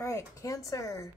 All right, Cancer.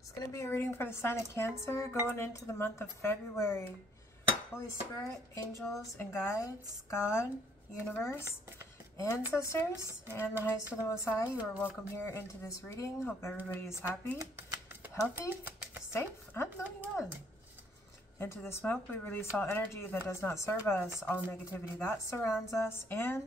It's going to be a reading for the sign of Cancer going into the month of February. Holy Spirit, angels and guides, God, universe, ancestors, and the highest of the Most High, you are welcome here into this reading. Hope everybody is happy, healthy, safe, and doing well. Into the smoke, we release all energy that does not serve us, all negativity that surrounds us, and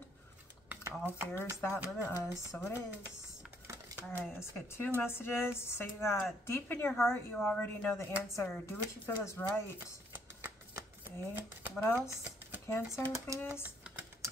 all fears that limit us. So it is. All right, let's get two messages. So you got deep in your heart, you already know the answer. Do what you feel is right. Okay, what else? For Cancer, please.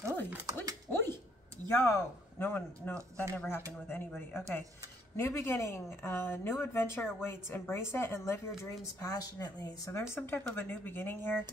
Oi, oi, oi. Yo, no one, no, that never happened with anybody. Okay, new beginning, uh, new adventure awaits. Embrace it and live your dreams passionately. So there's some type of a new beginning here.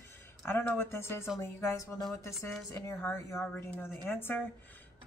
I don't know what this is. Only you guys will know what this is. In your heart, you already know the answer.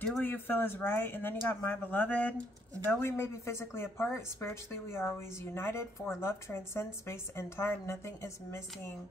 Do what you feel is right. And then you got my beloved. Though we may be physically apart, spiritually we are always united. For love transcends space and time. Nothing is missing.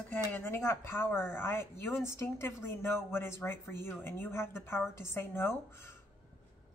Okay, and then you got power. I you instinctively know what is right for you, and you have the power to say no.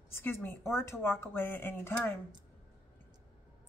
Excuse me, or to walk away at any time.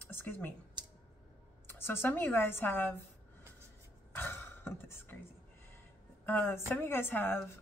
Excuse me. So some of you guys have this is crazy. Uh, some of you guys have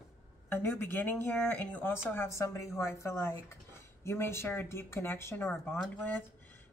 a new beginning here, and you also have somebody who I feel like you may share a deep connection or a bond with.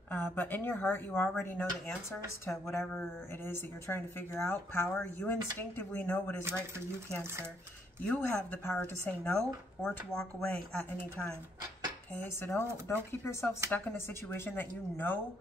Uh, but in your heart, you already know the answers to whatever it is that you're trying to figure out. Power, you instinctively know what is right for you, Cancer. You have the power to say no or to walk away at any time. Okay, so don't don't keep yourself stuck in a situation that you know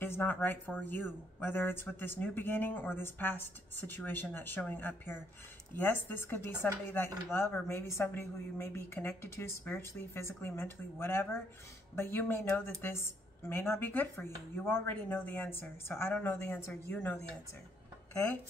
is not right for you, whether it's with this new beginning or this past situation that's showing up here. Yes, this could be somebody that you love or maybe somebody who you may be connected to spiritually, physically, mentally, whatever. But you may know that this may not be good for you. You already know the answer. So I don't know the answer. You know the answer. Okay?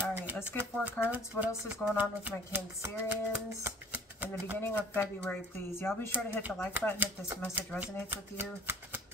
All right, let's get four cards. What else is going on with my Cancerians? In the beginning of February, please. Y'all be sure to hit the like button if this message resonates with you.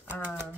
Um,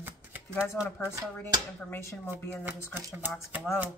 if you guys want a personal reading, information will be in the description box below.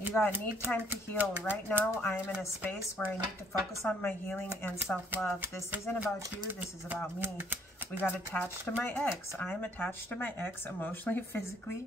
You got need time to heal. Right now, I am in a space where I need to focus on my healing and self-love. This isn't about you. This is about me. We got attached to my ex. I'm attached to my ex emotionally, physically,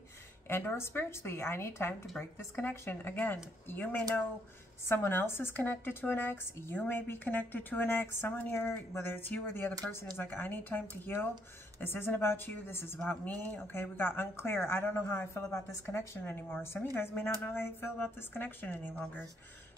and or spiritually. I need time to break this connection. Again, you may know someone else is connected to an ex. You may be connected to an ex. Someone here, whether it's you or the other person, is like, I need time to heal. This isn't about you. This is about me. Okay, we got unclear. I don't know how I feel about this connection anymore. Some of you guys may not know how you feel about this connection any longer.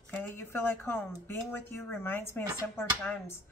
Okay, you feel like home. Being with you reminds me of simpler times.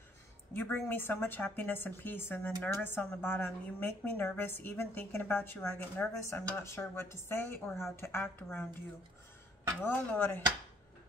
You bring me so much happiness and peace and then nervous on the bottom. You make me nervous. Even thinking about you, I get nervous. I'm not sure what to say or how to act around you. Oh, Lord.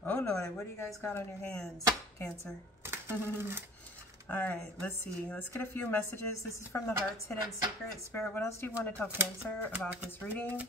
Oh, Lord. What do you guys got on your hands, Cancer? All right, let's see. Let's get a few messages. This is from the Heart's Hidden Secret. Spirit, what else do you want to tell Cancer about this reading?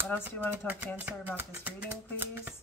What else do you want to tell Cancer about this reading, please?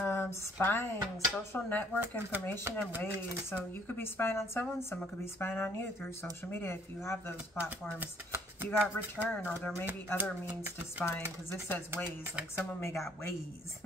Um, spying, social network information and ways. So you could be spying on someone, someone could be spying on you through social media if you have those platforms. You got return, or there may be other means to spying, because this says ways, like someone may got ways.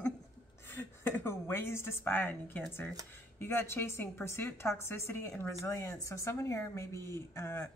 ways to spy on you, Cancer. You got chasing, pursuit, toxicity, and resilience. So someone here may be uh,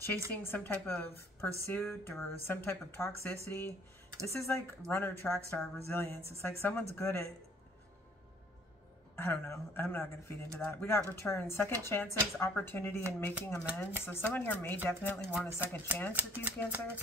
chasing some type of pursuit or some type of toxicity. This is like runner track star resilience. It's like someone's good at, I don't know. I'm not going to feed into that. We got return, second chances, opportunity, and making amends. So someone here may definitely want a second chance with you, Cancer.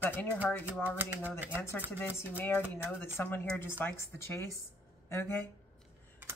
But in your heart, you already know the answer to this. You may already know that someone here just likes the chase. Okay?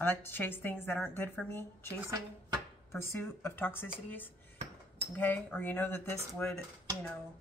I like to chase things that aren't good for me. Chasing, pursuit of toxicities. Okay? Or you know that this would, you know,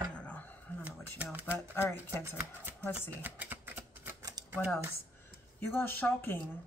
I don't know. I don't know what you know. But, all right, Cancer. Let's see. What else? You got shocking.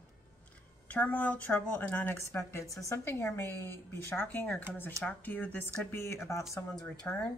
Turmoil, trouble, and unexpected. So something here may be shocking or come as a shock to you. This could be about someone's return.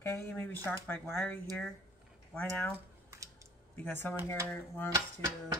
Okay, you may be shocked like, why are you here? Why now? Because someone here wants to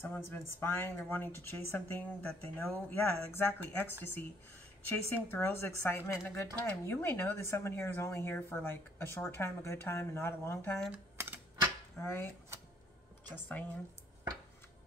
Someone's been spying. They're wanting to chase something that they know. Yeah, exactly. Ecstasy. Chasing thrills, excitement, and a good time. You may know that someone here is only here for like a short time, a good time, and not a long time. Alright? Just saying.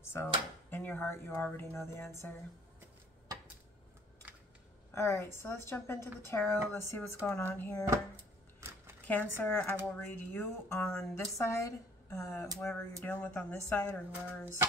So, in your heart, you already know the answer. All right, so let's jump into the tarot. Let's see what's going on here. Cancer, I will read you on this side, uh, whoever you're dealing with on this side, or whoever's,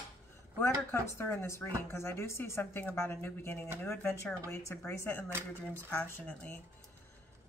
whoever comes through in this reading, because I do see something about a new beginning. A new adventure awaits. Embrace it and live your dreams passionately.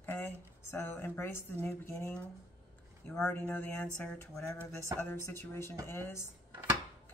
Okay, so embrace the new beginning. You already know the answer to whatever this other situation is.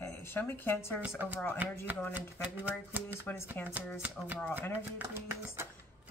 Okay, show me Cancer's overall energy going into February, please. What is Cancer's overall energy, please?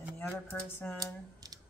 And the other person.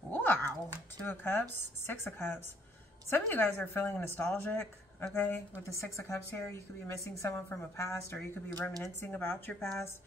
Wow, Two of Cups, Six of Cups. Some of you guys are feeling nostalgic, okay? With the Six of Cups here, you could be missing someone from a past or you could be reminiscing about your past.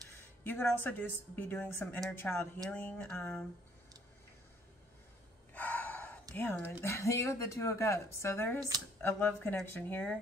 You could also just be doing some inner child healing. Um, damn, you have the Two of Cups. So there's a love connection here.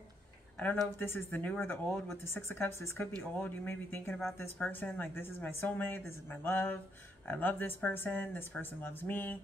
I don't know if this is the new or the old. With the Six of Cups, this could be old. You may be thinking about this person. Like, this is my soulmate. This is my love. I love this person. This person loves me.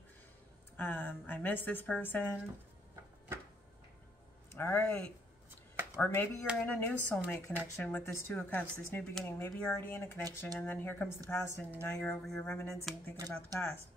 Um, I miss this person. All right. Or maybe you're in a new soulmate connection with this Two of Cups, this new beginning. Maybe you're already in a connection and then here comes the past and now you're over here reminiscing, thinking about the past.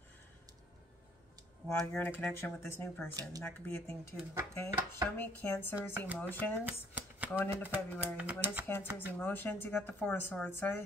While you're in a connection with this new person. That could be a thing too, okay? Show me Cancer's emotions going into February. What is Cancer's emotions? You got the Four of Swords. So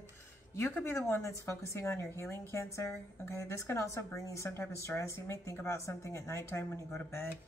you could be the one that's focusing on your healing Cancer. Okay, this can also bring you some type of stress. You may think about something at nighttime when you go to bed.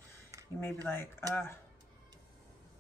You may be like, uh,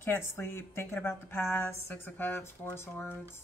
can't sleep, thinking about the past, Six of Cups, Four Swords.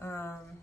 Um,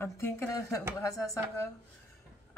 I'm thinking of, how's that song go?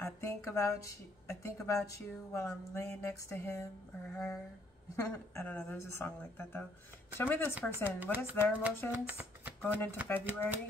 I think about you, I think about you while I'm laying next to him or her. I don't know. There's a song like that, though. Show me this person. What is their emotions going into February?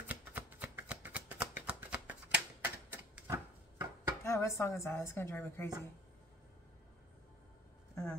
God, what song is that? It's going to drive me crazy. Uh,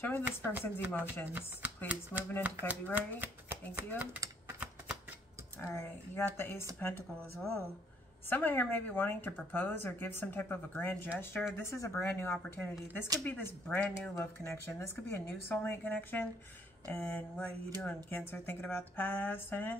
show me this person's emotions, please. Moving into February. Thank you. Alright, you got the Ace of Pentacles. Oh, Someone here may be wanting to propose or give some type of a grand gesture. This is a brand new opportunity. This could be this brand new love connection. This could be a new soulmate connection. And what are you doing, Cancer? Thinking about the past, eh?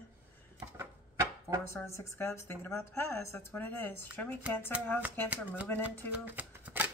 Four Swords, Six Cups, thinking about the past. That's what it is. Show me Cancer. How's Cancer moving into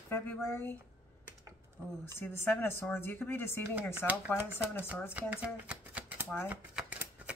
February? Oh, see the Seven of Swords. You could be deceiving yourself. Why the Seven of Swords, Cancer? Why?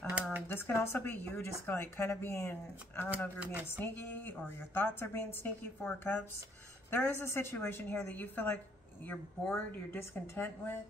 Um, this can also be you just like kind of being, I don't know if you're being sneaky or your thoughts are being sneaky, Four Cups. There is a situation here that you feel like you're bored, you're discontent with.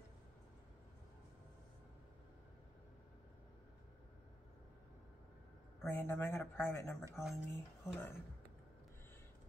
Random, I got a private number calling me. Hold on.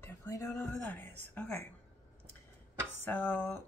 Definitely don't know who that is. Okay. So,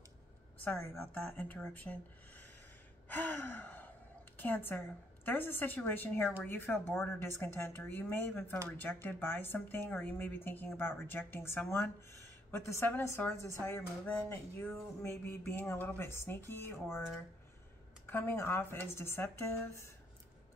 sorry about that interruption. Cancer there's a situation here where you feel bored or discontent, or you may even feel rejected by something, or you may be thinking about rejecting someone. With the Seven of Swords is how you're moving. You may be being a little bit sneaky or coming off as deceptive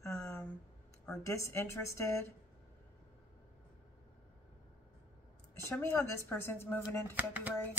um, or disinterested. Show me how this person's moving into February.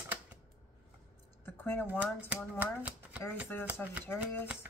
The Queen of Wands, one more. Aries, Leo, Sagittarius.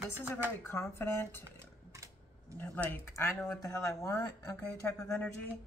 This is a very confident, like, I know what the hell I want, okay, type of energy.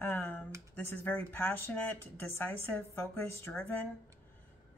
Um, this is very passionate, decisive, focused, driven.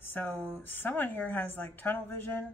So someone here has like tunnel vision.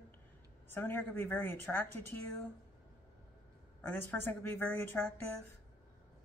Someone here could be very attracted to you. Or this person could be very attractive.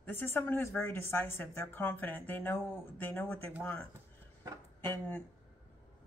This is someone who's very decisive. They're confident. They know they know what they want. And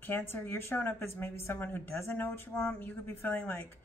Cancer, you're showing up as maybe someone who doesn't know what you want. You could be feeling like,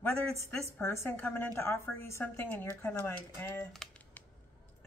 whether it's this person coming in to offer you something and you're kind of like, eh,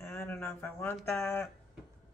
I don't know if I want that.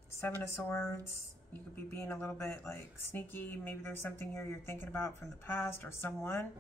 Seven of Swords, you could be being a little bit like sneaky. Maybe there's something here you're thinking about from the past or someone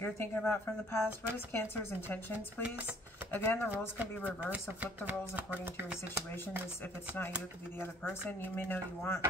you're thinking about from the past. What is Cancer's intentions, please? Again, the roles can be reversed, so flip the roles according to your situation. This, if it's not you, it could be the other person. You may know you want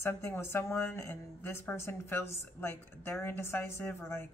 something with someone and this person feels like they're indecisive or like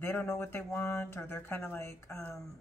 they don't know what they want or they're kind of like um,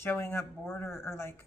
showing up bored or, or like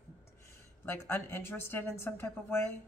like uninterested in some type of way.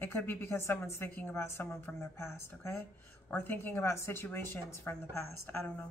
It could be because someone's thinking about someone from their past, okay? Or thinking about situations from the past. I don't know.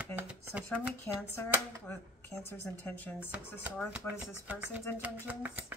Okay, so show me Cancer. What Cancer's intentions? Six of Swords. What is this person's intentions?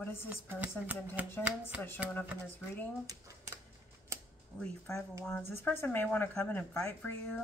What is this person's intentions that's showing up in this reading? Ooh, Five of Wands. This person may want to come in and fight for you.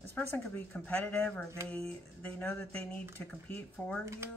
This person could be competitive or they, they know that they need to compete for you.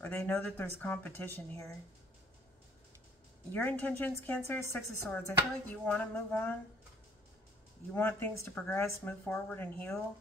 Or they know that there's competition here. Your intentions, Cancer, Six of Swords. I feel like you want to move on. You want things to progress, move forward, and heal.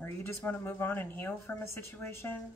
Or you just want to move on and heal from a situation.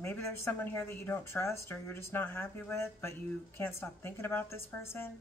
Maybe there's someone here that you don't trust or you're just not happy with, but you can't stop thinking about this person.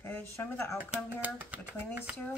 Okay, show me the outcome here between these two.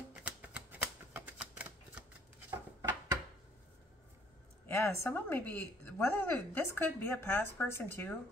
Yeah, someone maybe, whether this could be a past person too,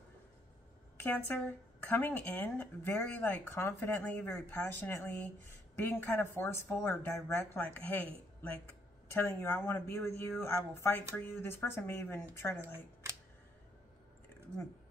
Cancer, coming in very like confidently, very passionately, being kind of forceful or direct, like, hey, like telling you, I want to be with you, I will fight for you. This person may even try to like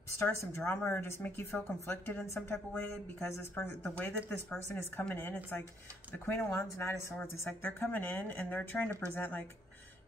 start some drama or just make you feel conflicted in some type of way because this person, the way that this person is coming in, it's like the Queen of Wands, Knight of Swords. It's like they're coming in and they're trying to present like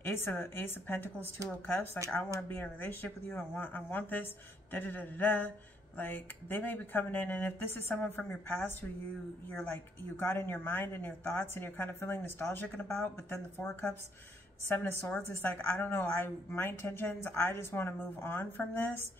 Ace of Ace of Pentacles, Two of Cups. Like I want to be in a relationship with you. I want I want this. Da da da da da. Like they may be coming in, and if this is someone from your past who you you're like you got in your mind and your thoughts, and you're kind of feeling nostalgic about, but then the Four Cups, Seven of Swords, it's like I don't know. I my intentions. I just want to move on from this.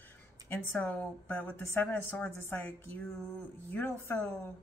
And so, but with the Seven of Swords, it's like you you don't feel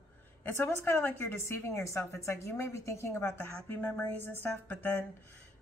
it's almost kind of like you're deceiving yourself. It's like you may be thinking about the happy memories and stuff, but then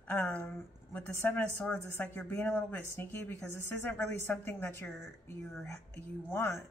um, with the Seven of Swords, it's like you're being a little bit sneaky because this isn't really something that you're you're you want,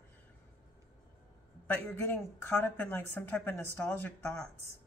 but you're getting caught up in like some type of nostalgic thoughts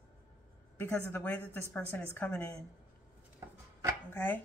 because of the way that this person is coming in. Okay,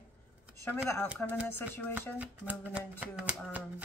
show me the outcome in this situation. Moving into um,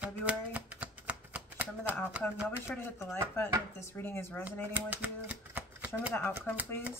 February. Show me the outcome. Y'all be sure to hit the like button if this reading is resonating with you. Show me the outcome, please.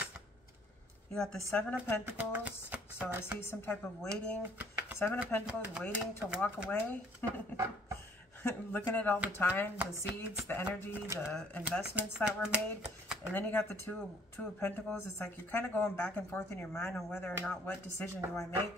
You got the Seven of Pentacles. So I see some type of waiting. Seven of Pentacles waiting to walk away. Looking at all the time, the seeds, the energy, the investments that were made. And then you got the two, two of Pentacles. It's like you're kind of going back and forth in your mind on whether or not what decision do I make.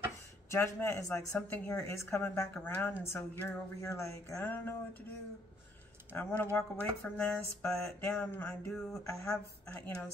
Judgment is like something here is coming back around. And so you're over here like, I don't know what to do. I want to walk away from this, but damn, I do, I have, you know,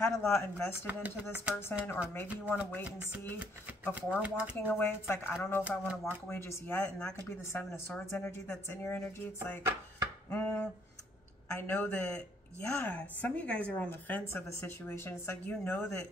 had a lot invested into this person or maybe you want to wait and see before walking away. It's like, I don't know if I want to walk away just yet. And that could be the Seven of Swords energy that's in your energy. It's like, mm, I know that, yeah, some of you guys are on the fence of a situation. It's like, you know that,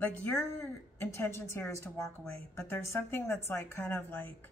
like, your intentions here is to walk away. But there's something that's like, kind of like,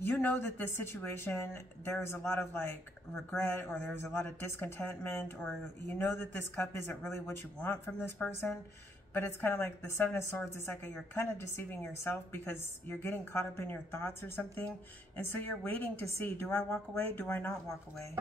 you know that this situation, there's a lot of like regret or there's a lot of discontentment or you know that this cup isn't really what you want from this person. But it's kind of like the Seven of Swords It's like you're kind of deceiving yourself because you're getting caught up in your thoughts or something. And so you're waiting to see, do I walk away? Do I not walk away?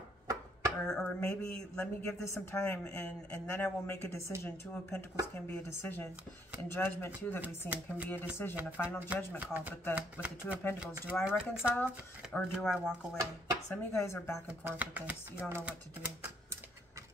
Or, or maybe let me give this some time and, and then I will make a decision. Two of Pentacles can be a decision. And Judgment too that we've seen can be a decision, a final judgment call. But the with the Two of Pentacles, do I reconcile or do I walk away? Some of you guys are back and forth with this. You don't know what to do.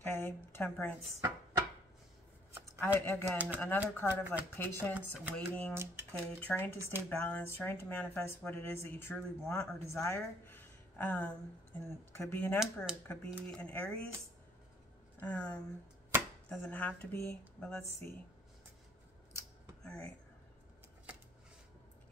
Okay, Temperance. I, again, another card of like patience, waiting, okay, trying to stay balanced, trying to manifest what it is that you truly want or desire. Um, and could be an Emperor, could be an Aries. Um, doesn't have to be, but let's see. All right.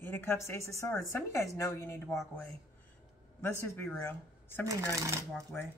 Eight of Cups, Ace of Swords. Some of you guys know you need to walk away. Let's just be real. Some of you know you need to walk away.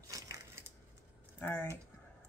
All right.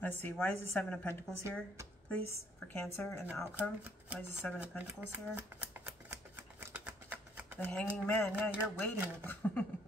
Let's see. Why is the Seven of Pentacles here, please, for Cancer and the outcome? Why is the Seven of Pentacles here? The Hanging Man. Yeah, you're waiting.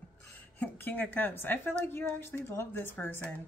King of Cups. I feel like you actually love this person.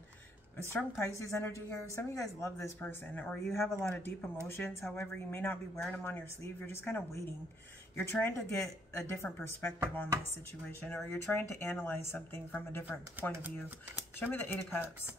A strong Pisces energy here. Some of you guys love this person or you have a lot of deep emotions. However, you may not be wearing them on your sleeve. You're just kind of waiting. You're trying to get a different perspective on this situation or you're trying to analyze something from a different point of view. Show me the Eight of Cups.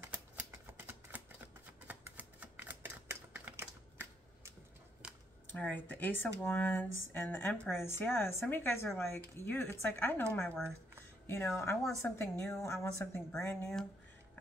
All right, the Ace of Wands and the Empress. Yeah, some of you guys are like, you. it's like, I know my worth. You know, I want something new. I want something brand new.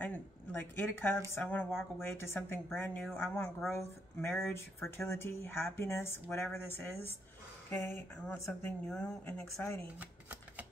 I like Eight of Cups. I want to walk away to something brand new. I want growth, marriage, fertility, happiness, whatever this is. Okay, I want something new and exciting.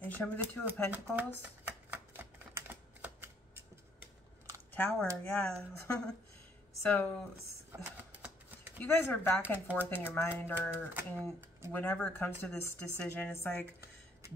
And show me the Two of Pentacles. Tower, yeah. so, you guys are back and forth in your mind or in whenever it comes to this decision. It's like,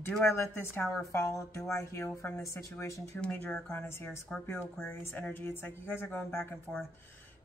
do I let this tower fall? Do I heal from this situation? Two major arcanas here. Scorpio, Aquarius energy. It's like you guys are going back and forth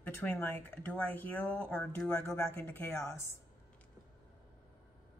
between like, do I heal or do I go back into chaos?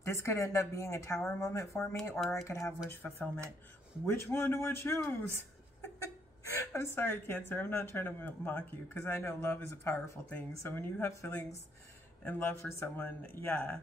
This could end up being a tower moment for me or I could have wish fulfillment. Which one do I choose? I'm sorry, Cancer. I'm not trying to mock you because I know love is a powerful thing. So when you have feelings and love for someone, yeah,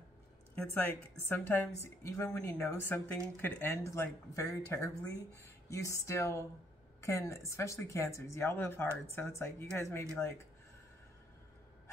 it's like sometimes even when you know something could end like very terribly, you still can, especially cancers, y'all live hard. So it's like you guys may be like,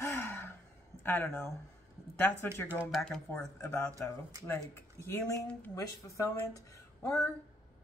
I don't know. That's what you're going back and forth about though. Like healing, wish fulfillment, or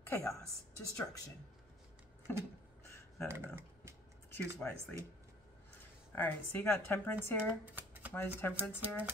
chaos, destruction. I don't know. Choose wisely. All right, so you got temperance here. Why is temperance here?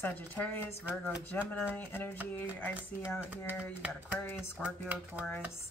Sagittarius, Virgo, Gemini energy I see out here. You got Aquarius, Scorpio, Taurus,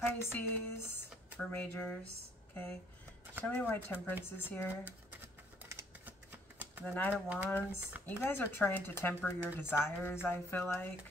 Pisces for majors. Okay. Show me why temperance is here. The Knight of Wands. You guys are trying to temper your desires, I feel like.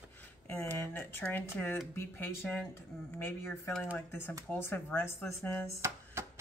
And trying to be patient. Maybe you're feeling like this impulsive restlessness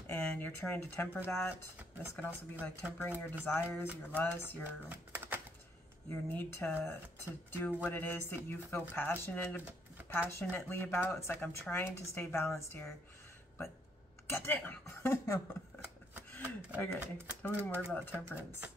and you're trying to temper that. This could also be like tempering your desires, your lusts, your your need to to do what it is that you feel passionate passionately about. It's like I'm trying to stay balanced here, but goddamn. okay, tell me more about temperance.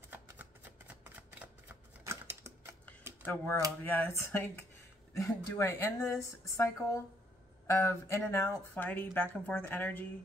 The world, yeah, it's like, do I end this cycle of in and out, flighty, back and forth energy?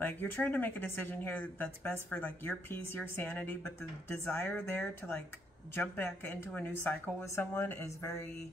Like, you're trying to make a decision here that's best for, like, your peace, your sanity, but the desire there to, like, jump back into a new cycle with someone is very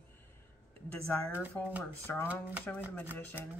desirable or strong. Show me the Magician.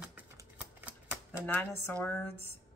The Nine of Swords.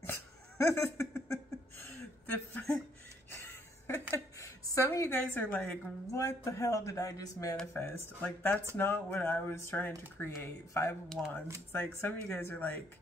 Some of you guys are like, what the hell did I just manifest? Like, that's not what I was trying to create. Five of Wands. It's like, some of you guys are like,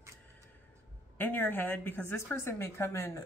in your head, because this person may come in,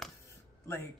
like,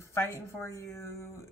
fighting for you.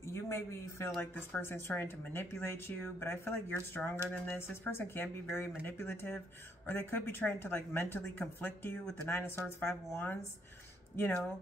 You maybe feel like this person's trying to manipulate you, but I feel like you're stronger than this. This person can be very manipulative, or they could be trying to like mentally conflict you with the Nine of Swords, Five of Wands. You know,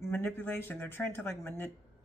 manipulation. They're trying to like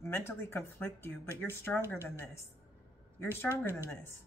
mentally conflict you, but you're stronger than this. You're stronger than this.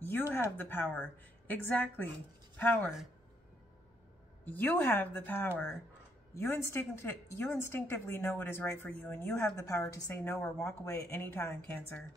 You have the power. Exactly. Power. You have the power you, instincti you instinctively know what is right for you, and you have the power to say no or walk away at any time, Cancer.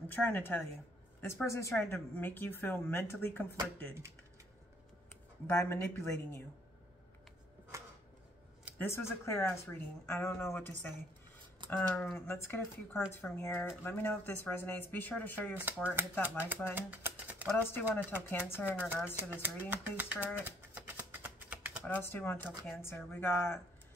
I'm trying to tell you. This person is trying to make you feel mentally conflicted by manipulating you. This was a clear-ass reading. I don't know what to say. Um, let's get a few cards from here. Let me know if this resonates. Be sure to show your support. Hit that like button. What else do you want to tell Cancer in regards to this reading, please, Spirit? What else do you want till Cancer? We got,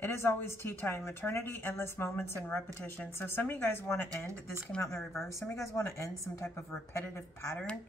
it is always tea time, maternity, endless moments, and repetition. So some of you guys want to end, this came out in the reverse, some of you guys want to end some type of repetitive pattern,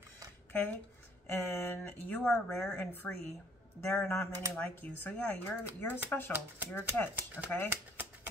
okay? And you are rare and free. There are not many like you. So yeah, you're, you're special. You're a catch, okay?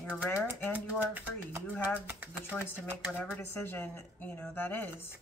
You're rare and you are free. You have the choice to make whatever decision, you know, that is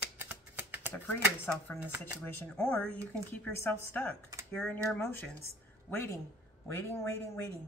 to free yourself from this situation. Or you can keep yourself stuck here in your emotions. Waiting, waiting, waiting, waiting.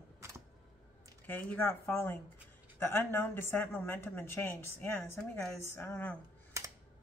Okay, you got falling. The unknown, descent, momentum, and change. Yeah, some of you guys, I don't know,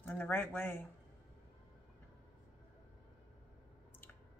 in the right way.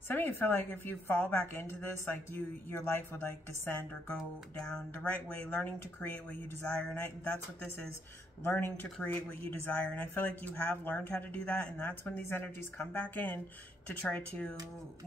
Some of you feel like if you fall back into this, like you, your life would like descend or go down the right way, learning to create what you desire. And I, that's what this is, learning to create what you desire. And I feel like you have learned how to do that. And that's when these energies come back in to try to,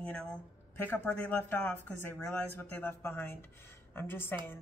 you know, pick up where they left off because they realize what they left behind. I'm just saying,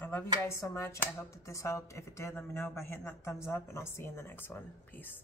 I love you guys so much. I hope that this helped. If it did, let me know by hitting that thumbs up, and I'll see you in the next one. Peace.